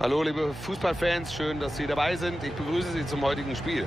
Hallo liebe Fußballfans, schön, dass Sie dabei sind. Ich begrüße Sie zum heutigen Spiel.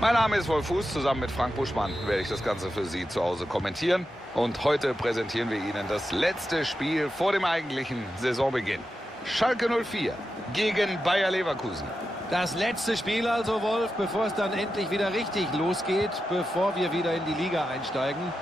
Mein Name ist Wolf Fuß, zusammen mit Frank Buschmann werde ich das Ganze für Sie zu Hause kommentieren. Und heute präsentieren wir Ihnen das letzte Spiel vor dem eigentlichen Saisonbeginn. Schalke 04 gegen Bayer Leverkusen. Das letzte Spiel also, Wolf, bevor es dann endlich wieder richtig losgeht, bevor wir wieder in die Liga einsteigen.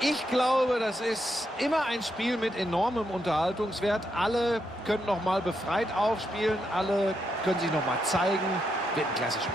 Ich glaube, das ist immer ein Spiel mit enormem Unterhaltungswert. Alle können noch mal befreit aufspielen, alle können sich noch mal zeigen. Wird ein klasse Spiel.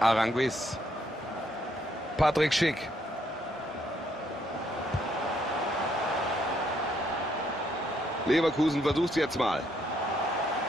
Aranguiz. Patrick Schick. Leverkusen versucht jetzt mal.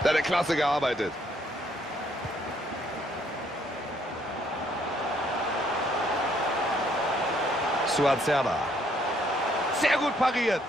Da hat er klasse gearbeitet. Suazerda. Sehr gut pariert.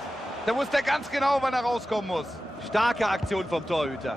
Da wusste er ganz genau, wann er rauskommen muss. Starke Aktion vom Torhüter.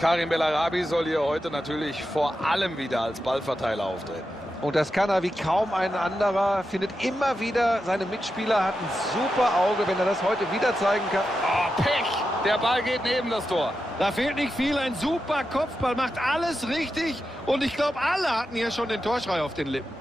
Karim Bellarabi soll hier heute natürlich vor allem wieder als Ballverteiler auftreten. Und das kann er wie kaum ein anderer. Findet immer wieder seine Mitspieler, hat ein super Auge, wenn er das heute wieder zeigen kann. Oh, Pech! Der Ball geht neben das Tor. Da fehlt nicht viel, ein super Kopfball, macht alles richtig. Und ich glaube, alle hatten hier schon den Torschrei auf den Lippen.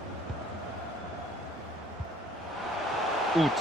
Gut.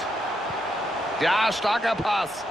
Ja, starker Pass.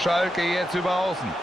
Schalke jetzt über außen.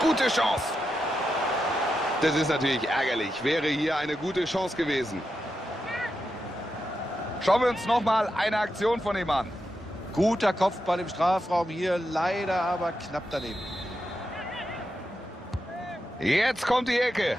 Gute Chance. Das ist natürlich ärgerlich. Wäre hier eine gute Chance gewesen. Schauen wir uns noch mal eine Aktion von ihm an. Guter Kopfball im Strafraum hier, leider aber knapp daneben. Jetzt kommt die Ecke.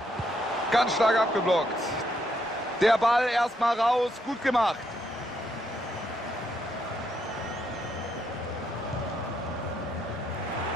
Ganz stark abgeblockt. Der Ball erstmal raus, gut gemacht.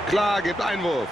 Klar, gibt Einwurf.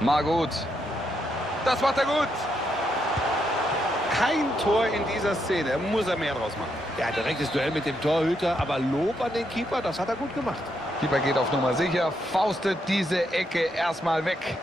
Mal gut. Das macht er gut. Kein Tor in dieser Szene. Muss er mehr draus machen. Ja, direktes Duell mit dem Torhüter, aber Lob an den Keeper, das hat er gut gemacht. Keeper geht auf Nummer sicher, faustet diese Ecke erstmal weg.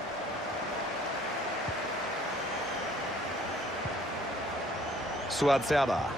Suazerda.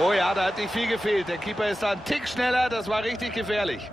Oh ja, da hat nicht viel gefehlt. Der Keeper ist da ein Tick schneller, das war richtig gefährlich.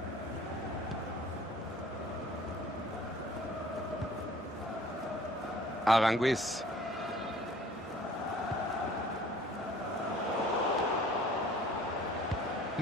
Aranguiz.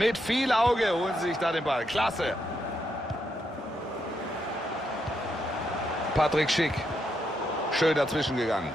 Mit viel Auge holen sie sich da den Ball. Klasse. Patrick Schick. Schön dazwischen gegangen.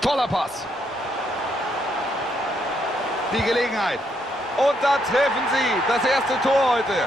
Toller Pass. Die Gelegenheit. Und da treffen sie das erste Tor heute.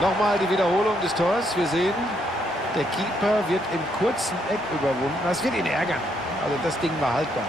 Nochmal die Wiederholung des Tors. Wir sehen, der Keeper wird im kurzen Eck überwunden. Das wird ihn ärgern. Also das Ding war haltbar.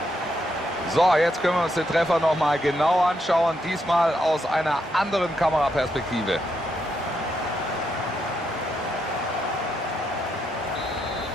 So, jetzt können wir uns den Treffer noch mal genau anschauen. Diesmal aus einer anderen Kameraperspektive.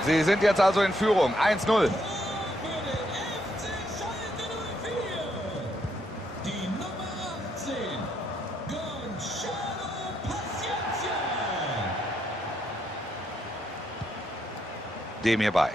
Sie sind jetzt also in Führung. 1-0. Dem hierbei.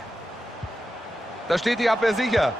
Da steht die Abwehr sicher.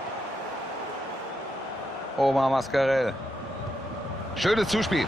Omar Mascarell. Schönes Zuspiel.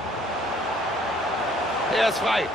Er ist frei.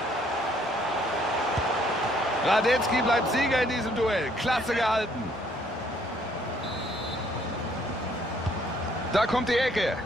Radetzky bleibt Sieger in diesem Duell. Klasse gehalten. Da kommt die Ecke.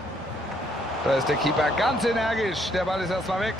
Da ist der Keeper ganz energisch. Der Ball ist erstmal weg.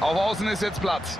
Auf Außen ist jetzt Platz.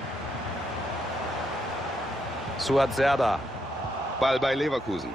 Suat Serda. Ball bei Leverkusen.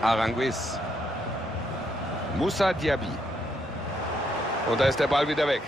Aranguiz. Moussa Diaby. Und da ist der Ball wieder weg.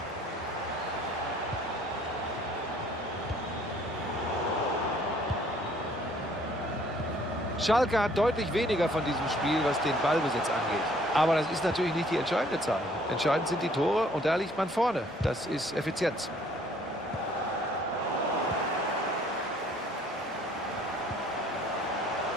Schalke hat deutlich weniger von diesem Spiel, was den Ballbesitz angeht. Aber das ist natürlich nicht die entscheidende Zahl. Entscheidend sind die Tore und da liegt man vorne. Das ist Effizienz.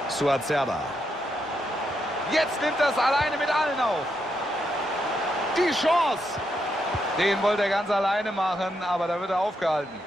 Suazerda. Jetzt nimmt das alleine mit allen auf. Die Chance. Den wollte er ganz alleine machen, aber da wird er aufgehalten.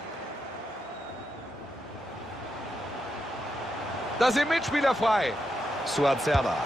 Da sind Mitspieler frei. Suazerda.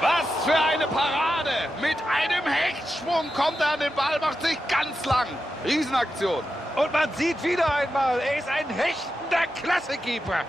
Was für eine Parade! Mit einem Hechtsprung kommt er an den Ball, macht sich ganz lang. Riesenaktion. Und man sieht wieder einmal, er ist ein hechtender Klassekeeper.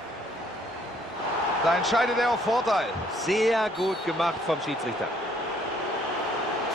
Da entscheidet er auf Vorteil. Sehr gut gemacht vom Schiedsrichter.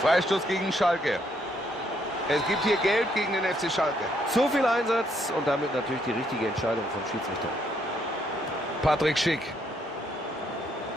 Freistoß gegen Schalke. Es gibt hier Gelb gegen den FC Schalke. Zu viel Einsatz und damit natürlich die richtige Entscheidung vom Schiedsrichter. Patrick Schick.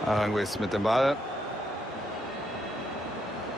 Aranguiz mit dem Ball.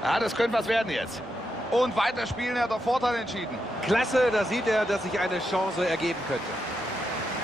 Ja, das könnte was werden jetzt. Und weiterspielen, er hat auf Vorteil entschieden. Klasse, da sieht er, dass sich eine Chance ergeben könnte.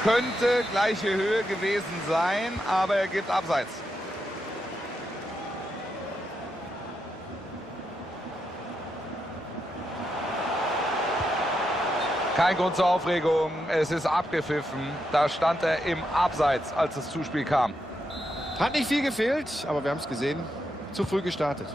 Könnte gleiche Höhe gewesen sein, aber er gibt Abseits. Kein Grund zur Aufregung, es ist abgepfiffen. Da stand er im Abseits, als das Zuspiel kam. Hat nicht viel gefehlt, aber wir haben es gesehen. Zu früh gestartet.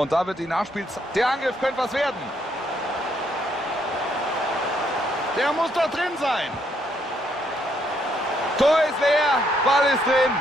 Und da wird die Nachspielzeit. Der Angriff könnte was werden. Der muss doch drin sein. Tor ist leer, Ball ist drin.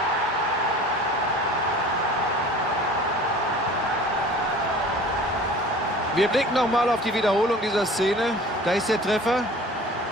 Wir blicken noch mal auf die Wiederholung dieser Szene. Da ist der Treffer.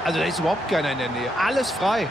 Also da ist überhaupt keiner in der Nähe. Alles frei.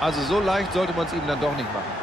Also so leicht sollte man es ihm dann doch nicht machen.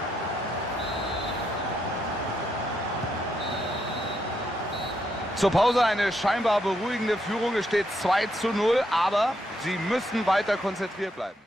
Zur Pause eine scheinbar beruhigende Führung. Es steht 2 zu 0, aber sie müssen weiter konzentriert bleiben.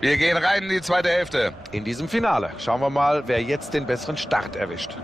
Wir gehen rein in die zweite Hälfte. In diesem Finale schauen wir mal, wer jetzt den besseren Start erwischt.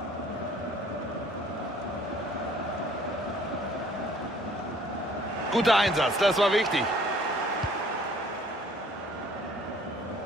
Guter Einsatz, das war wichtig.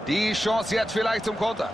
Die Chance jetzt vielleicht zum Konter.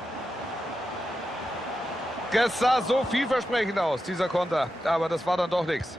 Es sah so vielversprechend aus, dieser Konter. Aber das war dann doch nichts.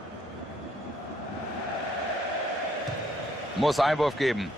Muss Einwurf geben.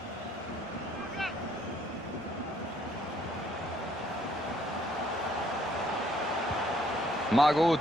Mal gut.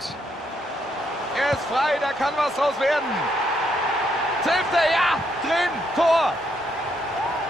Er ist frei, da kann was draus werden. Trifft er, ja, drin, Tor.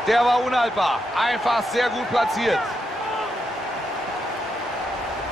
Der war unhaltbar. Einfach sehr gut platziert.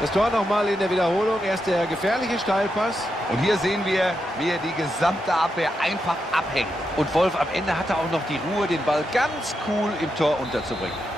Das Tor nochmal in der Wiederholung. Erst der gefährliche Steilpass. Und hier sehen wir, wie er die gesamte Abwehr einfach abhängt. Und Wolf am Ende hatte auch noch die Ruhe, den Ball ganz cool im Tor unterzubringen.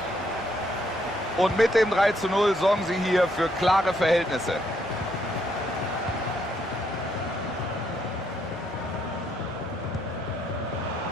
Und mit dem 3 zu 0 sorgen sie hier für klare Verhältnisse.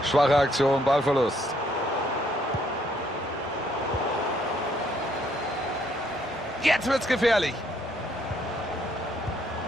Schwache Aktion, Ballverlust. Jetzt wird's gefährlich.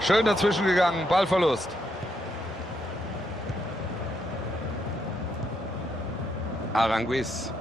Schön dazwischen gegangen, Ballverlust. Aranguiz.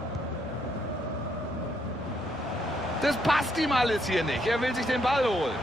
Das passt ihm alles hier nicht. Er will sich den Ball holen.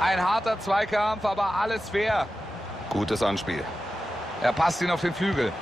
Ein harter Zweikampf, aber alles fair. Gutes Anspiel. Er passt ihn auf den Flügel.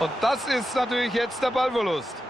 Und das ist natürlich jetzt der Ballverlust.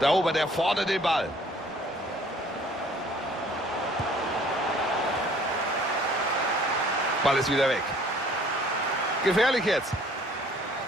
Da oben, der vorne den Ball. Ball ist wieder weg. Gefährlich jetzt.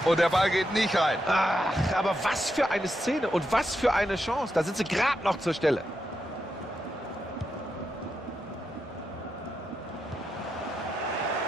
Und der Ball geht nicht rein. Ach, aber was für eine Szene und was für eine Chance. Da sind sie gerade noch zur Stelle.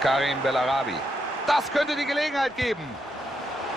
Karim Bellarabi. Das könnte die Gelegenheit geben.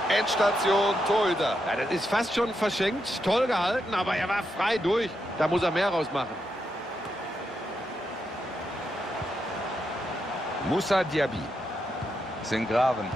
Endstation Torhüter. Ja, das ist fast schon verschenkt. Toll gehalten, aber er war frei durch. Da muss er mehr rausmachen. Moussa Diaby. Sind Graven.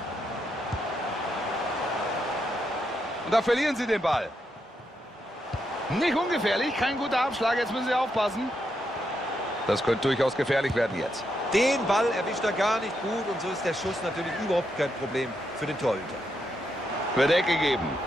Und da verlieren sie den Ball. Nicht ungefährlich, kein guter Abschlag. Jetzt müssen sie aufpassen. Das könnte durchaus gefährlich werden jetzt. Den Ball erwischt er gar nicht gut und so ist der Schuss natürlich überhaupt kein Problem für den Torhüter. Wird Ecke geben.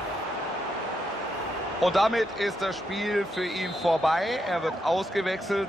Und damit ist das Spiel für ihn vorbei. Er wird ausgewechselt.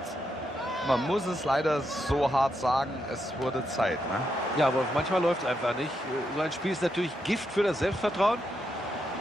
man muss es leider so hart sagen, es wurde Zeit. Ne? Ja, aber manchmal läuft es einfach nicht. So ein Spiel ist natürlich Gift für das Selbstvertrauen.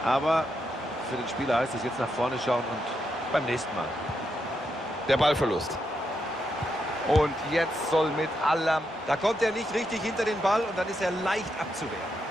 Aber für den Spieler heißt es jetzt nach vorne schauen und beim nächsten Mal. Der Ballverlust. Und jetzt soll mit allem... Da kommt er nicht richtig hinter den Ball und dann ist er leicht abzuwehren.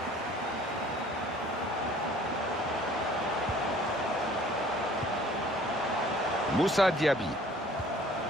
Musa Diaby.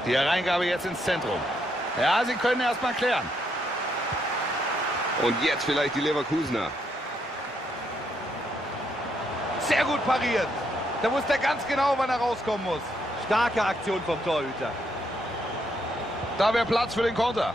Die Hereingabe jetzt ins Zentrum. Ja, sie können erst mal klären. Und jetzt vielleicht die Leverkusener. Sehr gut pariert. Da wusste er ganz genau, wann er rauskommen muss. Starke Aktion vom Torhüter. Da wäre Platz für den Konter.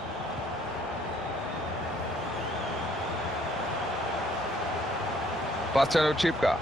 Bastiano Cipka.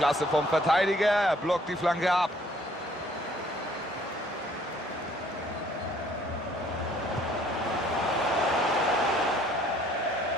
Klasse vom Verteidiger. Er blockt die Flanke ab.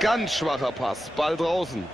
Ganz schwacher Pass. Ball draußen.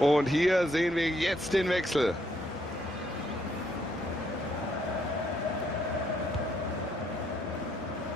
Und hier sehen wir jetzt den Wechsel.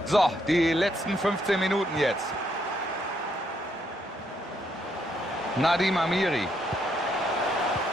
So, die letzten 15 Minuten jetzt. Nadim Amiri.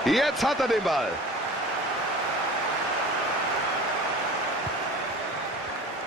Jetzt hat er den Ball.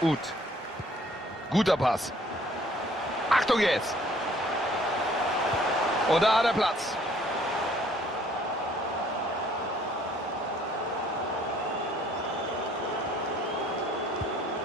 Gut. Guter Pass. Achtung jetzt. Und da hat er Platz.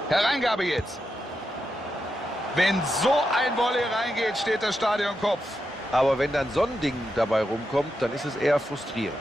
Hereingabe jetzt. Wenn so ein Volley reingeht, steht das Stadion Kopf. Aber wenn dann so ein Ding dabei rumkommt, dann ist es eher frustrierend.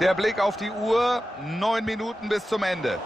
Der Blick auf die Uhr, neun Minuten bis zum Ende.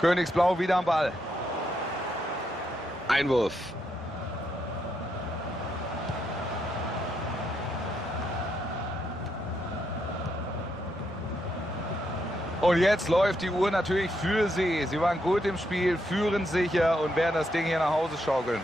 Königsblau wieder am Ball. Einwurf. Und jetzt läuft die Uhr natürlich für sie. Sie waren gut im Spiel, führen sicher und werden das Ding hier nach Hause schaukeln.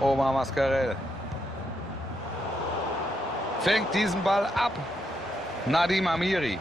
Omar Mascarell. Fängt diesen Ball ab. Nadim Amiri.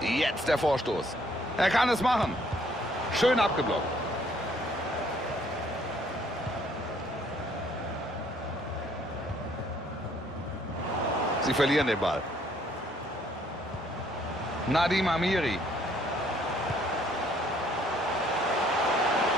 Jetzt der Vorstoß. Er kann es machen. Schön abgeblockt. Sie verlieren den Ball. Nadim Amiri.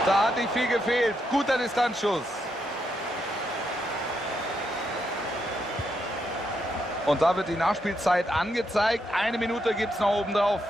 Da hat nicht viel gefehlt. Guter Distanzschuss. Und da wird die Nachspielzeit angezeigt. Eine Minute gibt es noch oben drauf.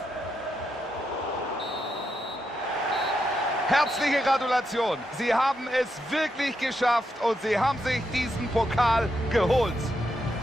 Herzliche Gratulation. Sie haben es wirklich geschafft und Sie haben sich diesen Pokal geholt.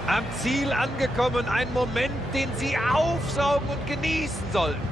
Am Ziel angekommen, ein Moment, den Sie aufsaugen und genießen sollten.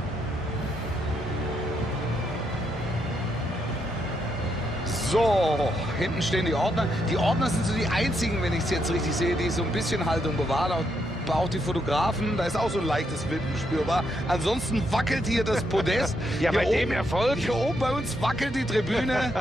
So, hinten stehen die Ordner. Die Ordner sind so die einzigen, wenn ich es jetzt richtig sehe, die so ein bisschen Haltung bewahren. Auch die Fotografen, da ist auch so ein leichtes Wippen spürbar. Ansonsten wackelt hier das Podest. ja, hier bei oben, dem Erfolg. Hier oben bei uns wackelt die Tribüne.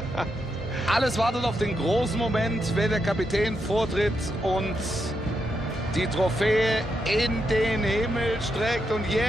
Alles wartet auf den großen Moment, wenn der Kapitän vortritt und die Trophäe in den Himmel streckt. Und jetzt...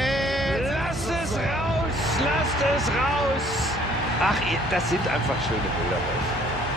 Lass es raus! Lasst es raus! Ach, das sind einfach schöne Bilder.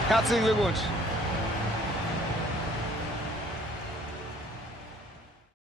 Herzlichen Glückwunsch.